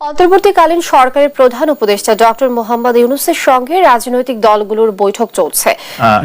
অন্তর্বর্তীকালীন সরকারের প্রধান উপদেষ্টা ডক্টর মোহাম্মদ ইউনুসের সঙ্গে রাজনৈতিক দলগুলোর বৈঠক চলছে। Uh,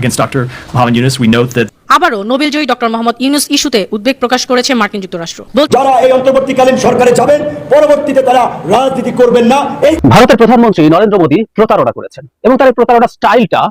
আবারও নোবেলজয়ী ডক্টর মোহাম্মদ ইউনুস ইস্যুতে উদ্বেগ প্রকাশ করেছে মার্কিন যুক্তরাষ্ট্র। বলছে যারা এই অন্তর্বর্তীকালীন সরকারে যাবেন পরবর্তীতে তারা রাজনীতি করবেন না। এই ভারতের প্রধানমন্ত্রী নরেন্দ্র মোদী প্রতারণা করেছেন এবং তার প্রতারণা স্টাইলটা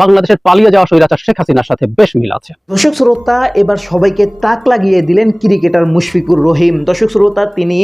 বাংলাদেশের পালিয়ে যাওয়া স্বৈরাচার শেখ হাসিনার সাথে বেশ মিল আছে। দর্শক শ্রোতা, এবার সবাইকে তাক লাগিয়ে দিলেন ক্রিকেটার মুশফিকুর রহিম। দর্শক শ্রোতা, তিনি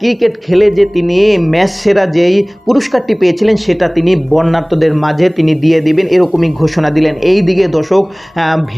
ক্রিকেট খেলে যে তিনি ম্যাচ সেরা যেই পুরস্কারটি পেয়েছিলেন, সেটা তিনি বন্যার্থদের মাঝে তিনি দিয়ে দিবেন, এরকমই ঘোষণা দিলেন। এই দিকে দর্শক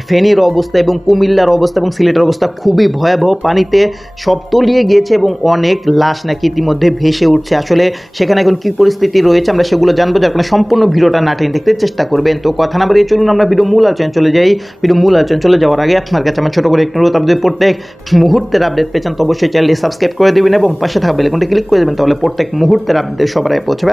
ফেনীর অবস্থা এবং কুমিল্লার অবস্থা এবং সিলেটের অবস্থা খুবই ভয়াবহ। পানিতে সব তলিয়ে গিয়েছে এবং অনেক লাশ নাকি ইতিমধ্যে ভেসে উঠছে। আসলে সেখানে এখন কী পরিস্থিতি রয়েছে আমরা সেগুলো জানব, যার কারণে সম্পূর্ণ ভিডিওটা না টেনে দেখতে চেষ্টা করবেন। তো কথা না বাড়িয়ে চলুন, আমরা ভিডিও মূল আলোচনা চলে যাই। ভিডিও মূল আলোচনা চলে যাওয়ার আগে আপনার কাছে আমার ছোট করে একটু অনুরোধ, আপনি প্রত্যেক মুহূর্তের আপডেট পেয়েছেন তো অবশ্যই চ্যানেলটি সাবস্ক্রাইব করে দেবেন এবং পাশে থাকা বেলেকনটি ক্লিক করে দেবেন, তাহলে প্রত্যেক মুহূর্তের আপডেট সবার আগে পৌঁছাবে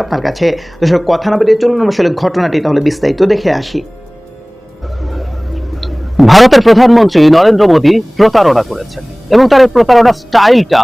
আপনার কাছে। তো সে কথা না বাড়িয়ে চলুন, আমরা ঘটনাটি তাহলে বিস্তারিত দেখে আসি। ভারতের প্রধানমন্ত্রী নরেন্দ্র মোদী প্রতারণা করেছেন এবং তার এই প্রতারণা স্টাইলটা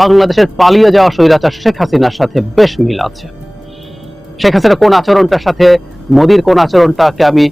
বাংলাদেশের পালিয়ে যাওয়া স্বৈরাচার শেখ হাসিনার সাথে বেশ মিল আছে। শেখ হাসিনা কোন আচরণটার সাথে মোদীর কোন আচরণটাকে আমি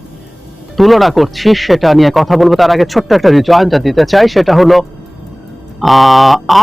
তুলনা করছি সেটা নিয়ে কথা বলব। তার আগে ছোট্ট একটা রিজয়েন্টটা দিতে চাই, সেটা হলো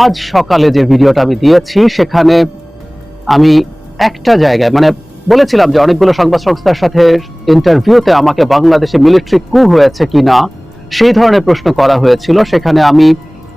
আজ সকালে যে ভিডিওটা আমি দিয়েছি, সেখানে আমি একটা জায়গায় মানে বলেছিলাম যে অনেকগুলো সংবাদ সংস্থার সাথে ইন্টারভিউতে আমাকে বাংলাদেশে মিলিটারি কু হয়েছে কিনা, সেই ধরনের প্রশ্ন করা হয়েছিল। সেখানে আমি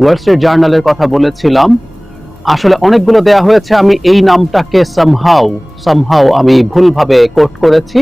ওয়াল স্ট্রিট জার্নালের কথা বলেছিলাম। আসলে অনেকগুলো দেয়া হয়েছে, আমি এই নামটাকে সামহাউ সামহাউ আমি ভুলভাবে কোট করেছি।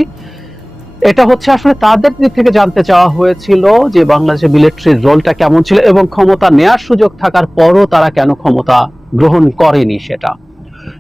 এটা হচ্ছে আসলে তাদের দিক থেকে জানতে চাওয়া হয়েছিল যে বাংলাদেশের মিলিটারির রোলটা কেমন ছিল এবং ক্ষমতা নেয়ার সুযোগ থাকার পরও তারা কেন ক্ষমতা গ্রহণ করেনি সেটা।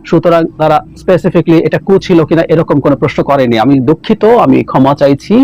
সুতরাং তারা স্পেসিফিকলি এটা কু ছিল কিনা এরকম কোনো প্রশ্ন করেনি। আমি দুঃখিত, আমি ক্ষমা চাইছি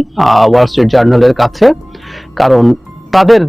ওয়াল স্ট্রিট জার্নালের কাছে। কারণ তাদের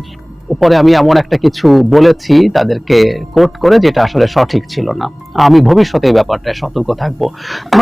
উপরে আমি এমন একটা কিছু বলেছি তাদেরকে কোট করে যেটা আসলে সঠিক ছিল না। আমি ভবিষ্যতে এই ব্যাপারটায় সতর্ক থাকব।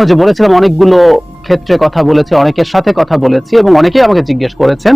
যে বলেছিলাম অনেকগুলো ক্ষেত্রে কথা বলেছি, অনেকের সাথে কথা বলেছি এবং অনেকেই আমাকে জিজ্ঞেস করেছেন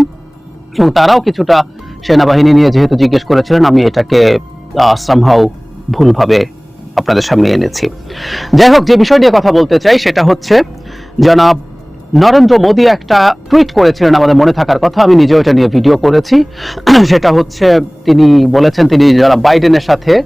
এবং তারাও কিছুটা সেনাবাহিনী নিয়ে যেহেতু জিজ্ঞেস করেছিলেন, আমি এটাকে সামহাও ভুলভাবে আপনাদের সামনে এনেছি। যাই হোক, যে বিষয় নিয়ে কথা বলতে চাই সেটা হচ্ছে, জনাব নরেন্দ্র মোদী একটা টুইট করেছিলেন আমাদের মনে থাকার কথা। আমি নিজেও এটা নিয়ে ভিডিও করেছি। সেটা হচ্ছে, তিনি বলেছেন, তিনি যারা বাইডেনের সাথে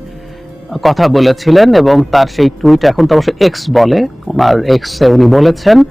কথা বলেছিলেন এবং তার সেই টুইট এখন তো অবশ্য এক্স বলে, ওনার এক্সে উনি বলেছেন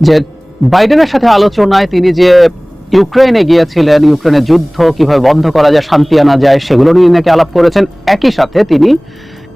যে, বাইডেনের সাথে আলোচনায় তিনি যে ইউক্রেনে গিয়েছিলেন ইউক্রেনের যুদ্ধ কীভাবে বন্ধ করা যায়, শান্তি আনা যায়, সেগুলো নিয়ে নাকি আলাপ করেছেন। একই সাথে তিনি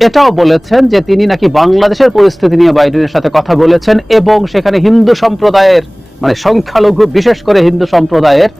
এটাও বলেছেন যে তিনি নাকি বাংলাদেশের পরিস্থিতি নিয়ে বাইডেনের সাথে কথা বলেছেন এবং সেখানে হিন্দু সম্প্রদায়ের মানে সংখ্যালঘু, বিশেষ করে হিন্দু সম্প্রদায়ের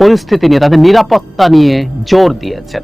পরিস্থিতি নিয়ে, তাদের নিরাপত্তা নিয়ে জোর দিয়েছেন।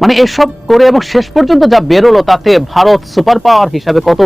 মানে এসব করে এবং শেষ পর্যন্ত যা বেরোলো তাতে ভারত সুপার পাওয়ার হিসাবে কত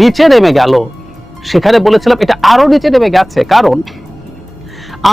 নিচে নেমে গেল, সেখানে বলেছিলাম, এটা আরও নিচে নেমে গেছে। কারণ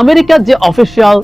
আমেরিকার যে অফিসিয়াল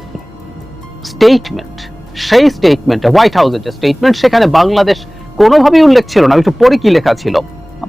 স্টেটমেন্ট সেই স্টেটমেন্ট হোয়াইট হাউসের যে স্টেটমেন্ট সেখানে বাংলাদেশ কোনোভাবেই উল্লেখ ছিল না। একটু পরে কি লেখা ছিল।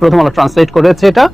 প্রথম আলো ট্রান্সলেট করেছে এটা।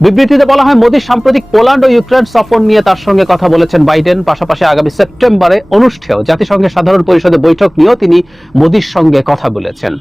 বিবৃতিতে বলা হয়, মোদী সাম্প্রতিক পোল্যান্ড ও ইউক্রেন সফর নিয়ে তার সঙ্গে কথা বলেছেন বাইডেন। পাশাপাশি আগামী সেপ্টেম্বরে অনুষ্ঠেয় জাতিসংঘের সাধারণ পরিষদের বৈঠক নিয়েও তিনি মোদীর সঙ্গে কথা বলেছেন।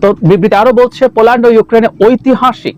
তো বিবৃতি আরও বলছে, পোল্যান্ড ও ইউক্রেনে ঐতিহাসিক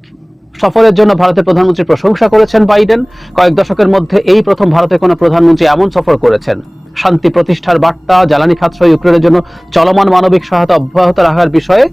সফরের জন্য ভারতের প্রধানমন্ত্রী প্রশংসা করেছেন বাইডেন। কয়েক দশকের মধ্যে এই প্রথম ভারতের কোনো প্রধানমন্ত্রী এমন সফর করেছেন। শান্তি প্রতিষ্ঠার বার্তা জ্বালানি খাত সহ ইউক্রেনের জন্য চলমান মানবিক সহায়তা অব্যাহত রাখার বিষয়ে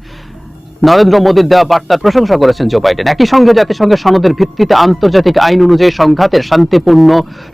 নরেন্দ্র মোদীর দেওয়া বার্তার প্রশংসা করেছেন জো বাইডেন একই সঙ্গে জাতিসংঘের সনদের ভিত্তিতে আন্তর্জাতিক আইন অনুযায়ী সংঘাতের শান্তিপূর্ণ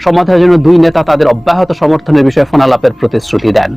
সমাধানের জন্য দুই নেতা তাদের অব্যাহত সমর্থনের বিষয়ে ফোনালাপের প্রতিশ্রুতি দেন।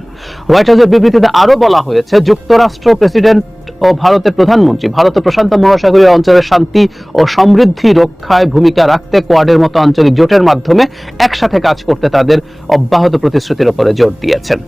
হোয়াইট হাউসের বিবৃতিতে আরও বলা হয়েছে, যুক্তরাষ্ট্র প্রেসিডেন্ট ও ভারতের প্রধানমন্ত্রী ভারত ও প্রশান্ত মহাসাগরীয় অঞ্চলের শান্তি ও সমৃদ্ধি রক্ষায় ভূমিকা রাখতে কোয়াডের মতো আঞ্চলিক জোটের মাধ্যমে একসাথে কাজ করতে তাদের অব্যাহত প্রতিশ্রুতির উপরে জোর দিয়েছেন।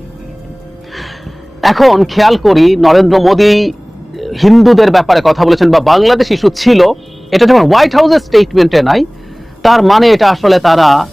এখন খেয়াল করি, নরেন্দ্র মোদী হিন্দুদের ব্যাপারে কথা বলেছেন বা বাংলাদেশ ইস্যু ছিল, এটা যখন হোয়াইট হাউসের স্টেটমেন্টে নাই, তার মানে এটা আসলে তারা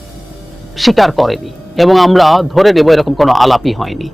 স্বীকার করেনি এবং আমরা ধরে নেব এরকম কোনো আলাপই হয়নি।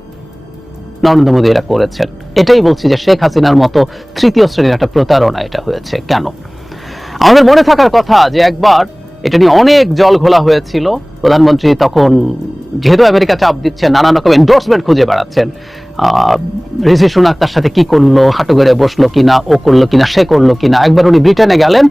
নরেন্দ্র মোদী এটা করেছেন। এটাই বলছি যে শেখ হাসিনার মতো তৃতীয় শ্রেণির একটা প্রতারণা এটা হয়েছে। কেন? আমাদের মনে থাকার কথা যে একবার এটা নিয়ে অনেক জল ঘোলা হয়েছিল। প্রধানমন্ত্রী তখন যেহেতু আমেরিকা চাপ দিচ্ছে নানান রকম এন্ডোর্সমেন্ট খুঁজে বেড়াচ্ছেন। ঋষি সুনাক তার সাথে কি করল হাঁটু গেড়ে বসল কিনা, ও করল কিনা, সে করল কিনা, একবার উনি ব্রিটেনে গেলেন।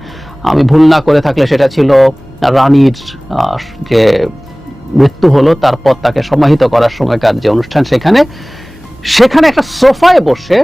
আমি ভুল না করে থাকলে সেটা ছিল রানীর যে মৃত্যু হলো, তারপর তাকে সমাহিত করার সময়কার যে অনুষ্ঠান সেখানে। সেখানে একটা সোফায় বসে,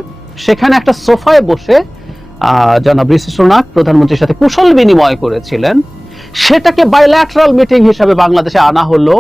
সেখানে একটা সোফায় বসে জনাব ঋষি সুনাক প্রধানমন্ত্রীর সাথে কুশল বিনিময় করেছিলেন। সেটাকে বাইল্যাটারাল মিটিং হিসাবে বাংলাদেশে আনা হলো।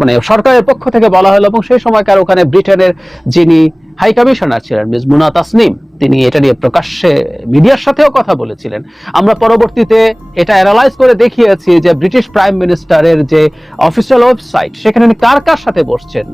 মানে সরকারের পক্ষ থেকে বলা হলো এবং সেই সময়কার ওখানে ব্রিটেনের যিনি হাই কমিশনার ছিলেন, মিস মুনা তাসনিম, তিনি এটা নিয়ে প্রকাশ্যে মিডিয়ার সাথেও কথা বলেছিলেন। আমরা পরবর্তীতে এটা অ্যানালাইজ করে দেখিয়েছি যে ব্রিটিশ প্রাইম মিনিস্টারের যে অফিসিয়াল ওয়েবসাইট সেখানে কার কার সাথে বসছেন?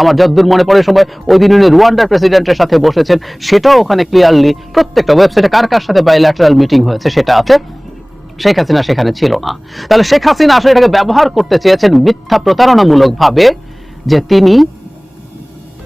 আমার যতদূর মনে পড়ে সময়, ওই দিন উনি রুয়ান্ডার প্রেসিডেন্টের সাথে বসেছেন, সেটাও ওখানে ক্লিয়ারলি প্রত্যেকটা ওয়েবসাইটে কার কার সাথে বাইল্যাটারাল মিটিং হয়েছে সেটা আছে। শেখ হাসিনা সেখানে ছিল না। তাহলে শেখ হাসিনা আসলে এটাকে ব্যবহার করতে চেয়েছেন মিথ্যা প্রতারণামূলক ভাবে যে তিনি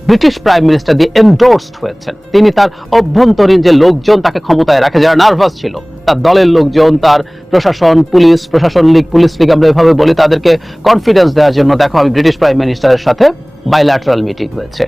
ব্রিটিশ প্রাইম মিনিস্টার দিয়ে এন্ডোর্সড হয়েছেন। তিনি তার অভ্যন্তরীণ যে লোকজন তাকে ক্ষমতায় রাখে, যারা নার্ভাস ছিল, তার দলের লোকজন, তার প্রশাসন, পুলিশ, প্রশাসন লীগ, পুলিশ লীগ আমরা এভাবে বলি, তাদেরকে কনফিডেন্স দেওয়ার জন্য, দেখো আমি ব্রিটিশ প্রাইম মিনিস্টারের সাথে বাইল্যাটারাল মিটিং হয়েছে।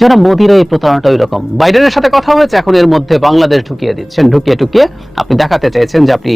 যারা মোদির এই প্রতারণাটা ওই রকম বাইডেনের সাথে কথা হয়েছে, এখন এর মধ্যে বাংলাদেশ ঢুকিয়ে দিচ্ছেন, ঢুকিয়ে ঢুকিয়ে আপনি দেখাতে চাইছেন যে আপনি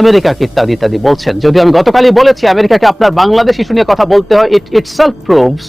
আমেরিকাকে ইত্যাদি ইত্যাদি বলছেন। যদি আমি গতকালই বলেছি, আমেরিকাকে আপনার বাংলাদেশ ইস্যু নিয়ে কথা বলতে হয়। ইট ইটসেলফ প্রুভস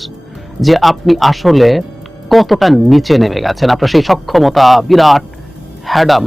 যে আপনি আসলে কতটা নিচে নেমে গেছেন। আপনার সেই সক্ষমতা বিরাট, হ্যাডাম,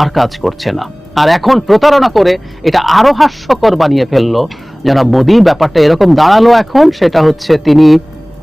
আর কাজ করছে না। আর এখন প্রতারণা করে এটা আরও হাস্যকর বানিয়ে ফেলল জনাব মোদী। ব্যাপারটা এরকম দাঁড়াল এখন, সেটা হচ্ছে তিনি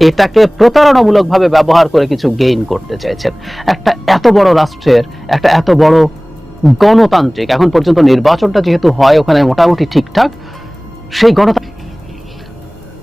এটাকে প্রতারণামূলকভাবে ব্যবহার করে কিছু গেইন করতে চাইছেন। একটা এত বড় রাষ্ট্রের, একটা এত বড় গণতান্ত্রিক, এখন পর্যন্ত নির্বাচনটা যেহেতু হয় ওখানে মোটামুটি ঠিকঠাক, সেই গণতান্ত্রিক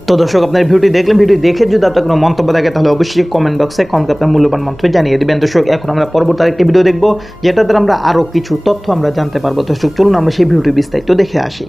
তো দর্শক, আপনার ভিডিওটি দেখলেন ভিডিও দেখে যদি আপনার কোনো মন্তব্য থাকে, তাহলে অবশ্যই কমেন্ট বক্সে কমকে আপনার মূল্যবান মন্তব্য জানিয়ে দিবেন। দর্শক, এখন আমরা পরবর্তী আরেকটি ভিডিও দেখব যেটা দ্বারা আমরা আরও কিছু তথ্য আমরা জানতে পারব। দর্শক, চলুন আমরা সেই ভিডিওটি বিস্তারিত দেখে আসি।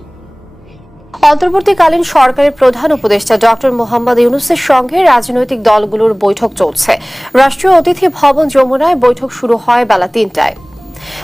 অন্তর্বর্তীকালীন সরকারের প্রধান উপদেষ্টা ডক্টর মোহাম্মদ ইউনুসের সঙ্গে রাজনৈতিক দলগুলোর বৈঠক চলছে। রাষ্ট্রীয় অতিথি ভবন যমুনায় বৈঠক শুরু হয় বেলা তিনটায়।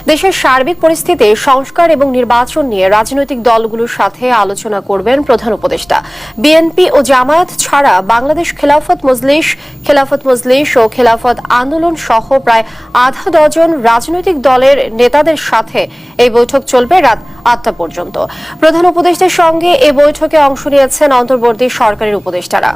দেশের সার্বিক পরিস্থিতি, সংস্কার এবং নির্বাচন নিয়ে রাজনৈতিক দলগুলোর সাথে আলোচনা করবেন প্রধান উপদেষ্টা। বিএনপি ও জামায়াত ছাড়া বাংলাদেশ খেলাফত মজলিস খেলাফত মজলিস ও খেলাফত আন্দোলন সহ প্রায় আধা ডজন রাজনৈতিক দলের নেতাদের সাথে এই বৈঠক চলবে রাত আটটা পর্যন্ত। প্রধান উপদেষ্টার সঙ্গে এ বৈঠকে অংশ নিয়েছেন অন্তর্বর্তী সরকারের উপদেষ্টারা।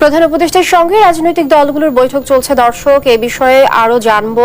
প্রধান উপদেষ্টার সঙ্গে রাজনৈতিক দলগুলোর বৈঠক চলছে। দর্শক, এ বিষয়ে আরও জানব।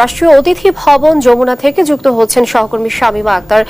রাষ্ট্রীয় অতিথি ভবন যমুনা থেকে যুক্ত হচ্ছেন সহকর্মী শামিমা আক্তার।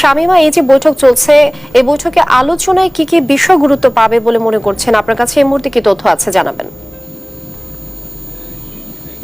শামিমা, এই যে বৈঠক চলছে এই বৈঠকে আলোচনায় কি কি বিষয় গুরুত্ব পাবে বলে মনে করছেন? আপনার কাছে এই মুহূর্তে কি তথ্য আছে জানাবেন?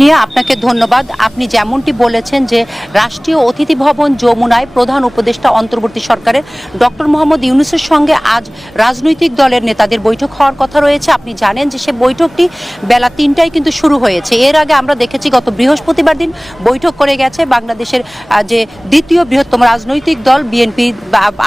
নিয়ে আপনাকে ধন্যবাদ। আপনি যেমনটি বলেছেন যে রাষ্ট্রীয় অতিথি ভবন যমুনায় প্রধান উপদেষ্টা অন্তর্বর্তী সরকারের ডক্টর মোহাম্মদ ইউনুসের সঙ্গে আজ রাজনৈতিক দলের নেতাদের বৈঠক হওয়ার কথা রয়েছে। আপনি জানেন যে সে বৈঠকটি বেলা তিনটায় কিন্তু শুরু হয়েছে। এর আগে আমরা দেখেছি গত বৃহস্পতিবার দিন বৈঠক করে গেছে বাংলাদেশের যে দ্বিতীয় বৃহত্তম রাজনৈতিক দল বিএনপি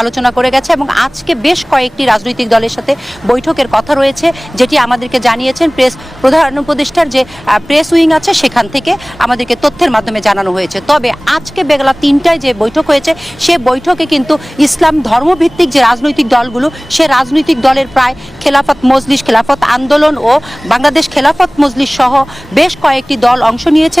আলোচনা করে গেছে এবং আজকে বেশ কয়েকটি রাজনৈতিক দলের সাথে বৈঠকের কথা রয়েছে, যেটি আমাদেরকে জানিয়েছেন প্রেস প্রধান উপদেষ্টার যে প্রেস উইং আছে সেখান থেকে আমাদেরকে তথ্যের মাধ্যমে জানানো হয়েছে। তবে আজকে বেলা তিনটায় যে বৈঠক হয়েছে, সে বৈঠকে কিন্তু ইসলাম ধর্মভিত্তিক যে রাজনৈতিক দলগুলো, সে রাজনৈতিক দলের প্রায় খেলাফত মজলিস, খেলাফত আন্দোলন ও বাংলাদেশ খেলাফত মজলিস সহ বেশ কয়েকটি দল অংশ নিয়েছে।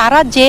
তারা যে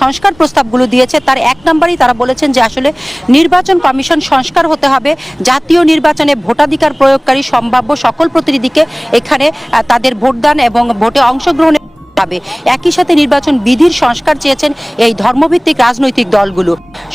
সংস্কার প্রস্তাবগুলো দিয়েছে, তার এক নম্বরই তারা বলেছেন যে আসলে নির্বাচন কমিশন সংস্কার হতে হবে। জাতীয় নির্বাচনে ভোটাধিকার প্রয়োগকারী সম্ভাব্য সকল প্রতিনিধিকে এখানে তাদের ভোটদান এবং ভোটে অংশগ্রহণের হবে। একই সাথে নির্বাচন বিধির সংস্কার চেয়েছেন এই ধর্মভিত্তিক রাজনৈতিক দলগুলো।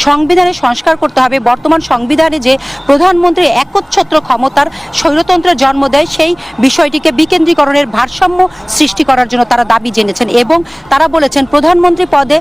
সংবিধানে সংস্কার করতে হবে। বর্তমান সংবিধানে যে প্রধানমন্ত্রী একচ্ছত্র ক্ষমতার স্বৈরতন্ত্রের জন্ম দেয়, সেই বিষয়টিকে বিকেন্দ্রীকরণের ভারসাম্য সৃষ্টি করার জন্য তারা দাবি জেনেছেন এবং তারা বলেছেন, প্রধানমন্ত্রী পদে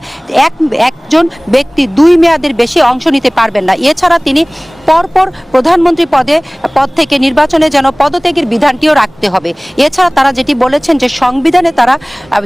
এক, একজন ব্যক্তি দুই মেয়াদের বেশি অংশ নিতে পারবেন না। এছাড়া তিনি পরপর প্রধানমন্ত্রী পদে, পদ থেকে নির্বাচনে যেন পদত্যাগের বিধানটিও রাখতে হবে। এছাড়া তারা যেটি বলেছেন যে সংবিধানে তারা,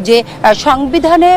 যে সংবিধানে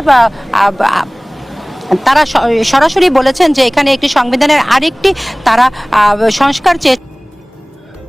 তারা সরাসরি বলেছেন যে এখানে একটি সংবিধানের আরেকটি তারা সংস্কার চেয়ে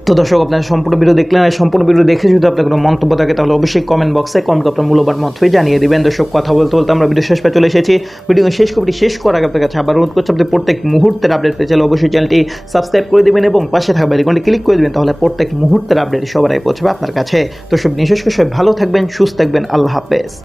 তো দর্শক, আপনারা সম্পূর্ণ ভিডিও দেখলেন। আর সম্পূর্ণ ভিডিও দেখে যদি আপনার কোনো মন্তব্য থাকে, তাহলে অবশ্যই কমেন্ট বক্সে কমেন্ট আপনার মূল্যবান মন্তব্য জানিয়ে দিবেন। দর্শক, কথা বলতে বলতে আমরা ভিডিও শেষ পে চলে এসেছি। ভিডিও শেষ কবিটি শেষ করার আগে আপনার কাছে আবার অনুরোধ করছি, আপনি প্রত্যেক মুহূর্তের আপডেট পেয়ে চাইলে অবশ্যই চ্যানেলটি সাবস্ক্রাইব করে দিবেন এবং পাশে থাকবে আইকনটি ক্লিক করে দিবেন, তাহলে প্রত্যেক মুহূর্তের আপডেট সবার পৌঁছবে আপনার কাছে। তো সব বিশেষ করে সবাই ভালো থাকবেন, সুস্থ থাকবেন। আল্লাহ হাফেজ।